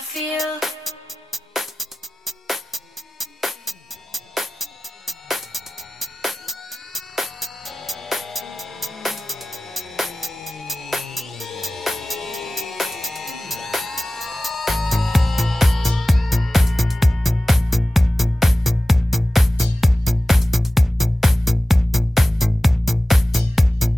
Feel.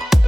If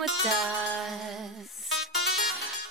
with dust.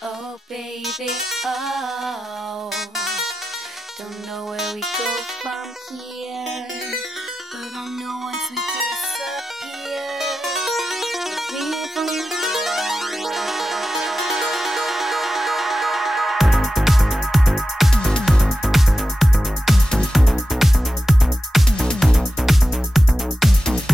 Oh, baby, oh. Don't know where we go from here,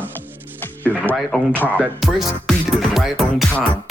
time. Is right on time. That first beat is right on time.